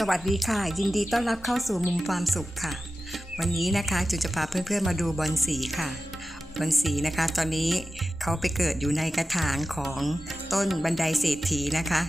สวัสดีค่ะ ยินดีต้อนรับเข้าสู่มุมความสุขค่ะ วันนี้นะคะจุจะพาเพื่อนๆมาดูบอลสีค่ะบอลสีนะคะ ตอนนี้เขาไปเกิดอยู่ในกระถางของต้นบันไดเศรษฐีนะคะ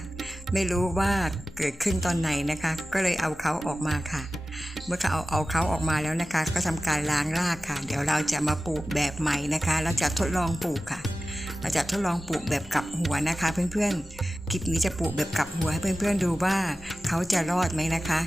ไม่รู้ว่าเกิดขึ้นตอนไหนนะคะ ก็เลยเอาเขาออกมาค่ะ เมื่อเขาเอาเอาเขาออกมาแล้วนะคะ ก็ทำการล้างรากค่ะ เดี๋ยวเราจะมาปลูกแบบใหม่นะคะเราจะทดลองปลูกค่ะ เราจะทดลองปลูกแบบกลับหัวนะคะ เพื่อนๆ คลิปนี้จะปลูกแบบกลับหัวให้เพื่อนๆดูว่าเขาจะรอดไหมนะคะ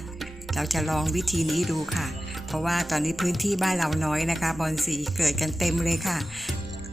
เราจะลองวิธีนี้ดูค่ะ เพราะว่าตอนนี้พื้นที่บ้านเราน้อยนะคะ บอลสีเกิดกันเต็มเลยค่ะ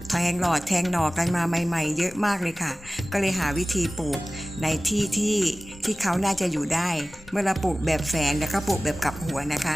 แทงหลอดแทงหน่อกันมาใหม่ ๆ เยอะมากเลยค่ะ ก็เลยหาวิธีปลูกในที่ที่ที่เขาน่าจะอยู่ได้ เมื่อเราปลูกแบบแฝนแล้วก็ปลูกแบบกลับหัวนะคะ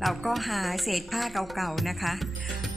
เราก็หาเศษผ้าเก่าๆนะคะ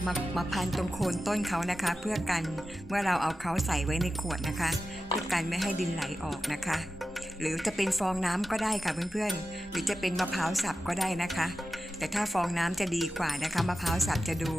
มามาพันตรงโคนต้นเขานะคะ เพื่อกันเมื่อเราเอาเขาใส่ไว้ในขวดนะคะ เพื่อกันไม่ให้ดินไหลออกนะคะ หรือจะเป็นฟองน้ำก็ได้ค่ะเพื่อนๆ หรือจะเป็นมะพร้าวสับก็ได้นะคะ แต่ถ้าฟองน้ำจะดีกว่านะคะมะพร้าวสับจะดู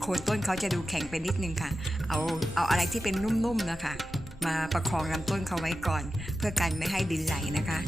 โคนต้นเขาจะดูแข็งไปนิดนึงค่ะ เอาเอาอะไรที่เป็นนุ่มๆนะคะ มาประคองลำต้นเขาไว้ก่อน เพื่อกันไม่ให้ดินไหลนะคะ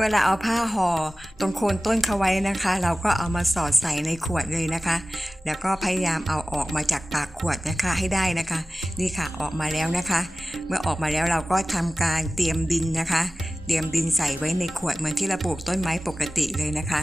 เวลาเอาผ้าห่อตรงโคนต้นเขาไว้นะคะ เราก็เอามาสอดใส่ในขวดเลยนะคะ แล้วก็พยายามเอาออกมาจากปากขวดนะคะให้ได้นะคะ นี่ค่ะออกมาแล้วนะคะ เมื่อออกมาแล้วเราก็ทำการเตรียมดินนะคะ เตรียมดินใส่ไว้ในขวดเหมือนที่เราปลูกต้นไม้ปกติเลยนะคะ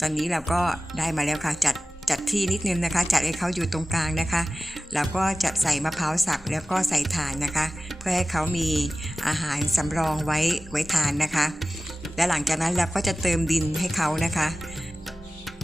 ตอนนี้เราก็ได้มาแล้วค่ะจัดจัดที่นิดนึงนะคะ จัดให้เขาอยู่ตรงกลางนะคะ แล้วก็จะใส่มะพร้าวสับแล้วก็ใส่ถ่านนะคะ เพื่อให้เขามีอาหารสำรองไว้ไว้ทานนะคะ และหลังจากนั้นเราก็จะเติมดินให้เขานะคะ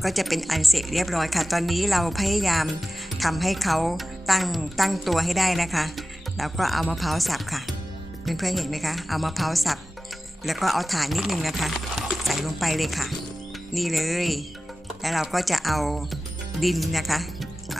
ก็จะเป็นอันเสร็จเรียบร้อยค่ะ ตอนนี้เราพยายามทำให้เขาตั้งตั้งตัวให้ได้นะคะ แล้วก็เอามะพร้าวสับค่ะเพื่อนๆเห็นไหมคะ เอามะพร้าวสับ แล้วก็เอาถ่านนิดนึงนะคะ ใส่ลงไปเลยค่ะ นี่เลย แล้วเราก็จะเอาดินนะคะ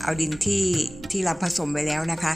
เอาดินที่ที่เราผสมไว้แล้วนะคะ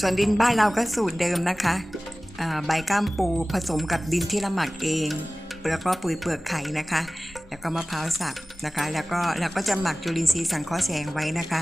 ส่วนดินบ้านเราก็สูตรเดิมนะคะ ใบก้ามปูผสมกับดินที่เราหมักเองแล้วก็ปุ๋ยเปลือกไข่นะคะ แล้วก็มะพร้าวสับนะคะ แล้วก็เราก็จะหมักจุลินทรีย์สังเคราะห์แสงไว้นะคะ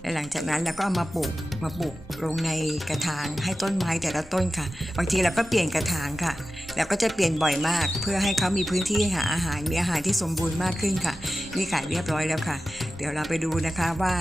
และหลังจากนั้นเราก็เอามาปลูกมาปลูกลงในกระถางให้ต้นไม้แต่ละต้นค่ะ บางทีเราก็เปลี่ยนกระถางค่ะ แล้วก็จะเปลี่ยนบ่อยมาก เพื่อให้เขามีพื้นที่หาอาหารมีอาหารที่สมบูรณ์มากขึ้นค่ะ นี่ค่ะเรียบร้อยแล้วค่ะ เดี๋ยวเราไปดูนะคะว่า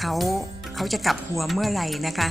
เขาเขาจะกลับหัวเมื่อไหร่นะคะ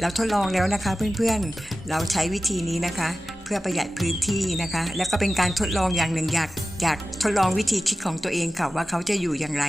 เราทดลองแล้วนะคะเพื่อนๆ เราใช้วิธีนี้นะคะ เพื่อประหยัดพื้นที่นะคะ แล้วก็เป็นการทดลองอย่างหนึ่งอยากอยากทดลองวิธีคิดของตัวเองค่ะว่าเขาจะอยู่อย่างไร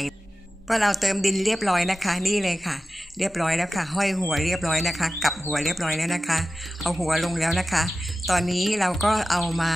พอเราเติมดินเรียบร้อยนะคะ นี่เลยค่ะ เรียบร้อยแล้วค่ะ ห้อยหัวเรียบร้อยนะคะกลับหัวเรียบร้อยแล้วนะคะ เอาหัวลงแล้วนะคะ ตอนนี้เราก็เอามา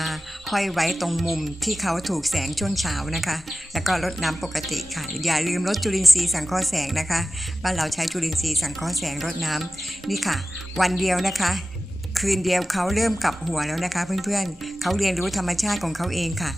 ห้อยไว้ตรงมุมที่เขาถูกแสงช่วงเช้านะคะ แล้วก็รดน้ำปกติค่ะ อย่าลืมลดจุลินทรีย์สังเคราะห์แสงนะคะ บ้านเราใช้จุลินทรีย์สังเคราะห์แสงรดน้ำนี่ค่ะ วันเดียวนะคะคืนเดียวเขาเริ่มกลับหัวแล้วนะคะ เพื่อนๆเขาเรียนรู้ธรรมชาติของเขาเองค่ะ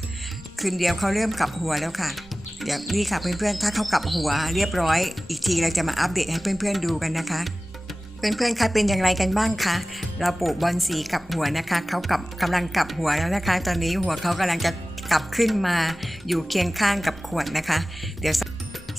คืนเดียวเขาเริ่มกลับหัวแล้วค่ะเดี๋ยวนี่ค่ะเพื่อนๆถ้าเขากลับหัวเรียบร้อย อีกทีเราจะมาอัปเดตให้เพื่อนๆดูกันนะคะ เพื่อนๆคะเป็นอย่างไรกันบ้างคะเราปลูกบอลสีกับหัวนะคะเขากลับกำลังกลับหัวแล้วนะคะ ตอนนี้หัวเขากำลังจะกลับขึ้นมาอยู่เคียงข้างกับขวดนะคะ เดี๋ยว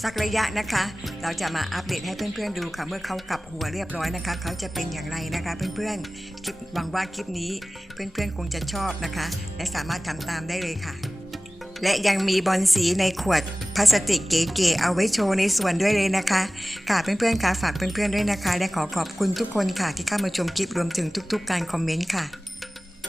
สักระยะนะคะ เราจะมาอัปเดตให้เพื่อนๆดูค่ะ เมื่อเขากลับหัวเรียบร้อยนะคะ เขาจะเป็นอย่างไรนะคะ เพื่อนๆคลิปหวังว่าคลิปนี้เพื่อนๆคงจะชอบนะคะ และสามารถทำตามได้เลยค่ะ และยังมีบอลสีในขวดพลาสติกเก๋ๆเอาไว้โชว์ในส่วนด้วยเลยนะคะ ค่ะเพื่อนๆค่ะฝากเพื่อนๆด้วยนะคะ และขอขอบคุณทุกคนค่ะ ที่เข้ามาชมคลิปรวมถึงทุก ๆ การคอมเมนต์ค่ะ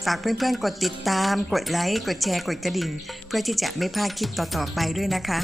ฝากเพื่อนๆ กดติดตาม กดไลค์ กดแชร์ กดกระดิ่ง เพื่อที่จะไม่พลาดคลิปต่อๆไปด้วยนะคะ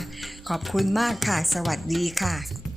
ขอบคุณมากค่ะ สวัสดีค่ะ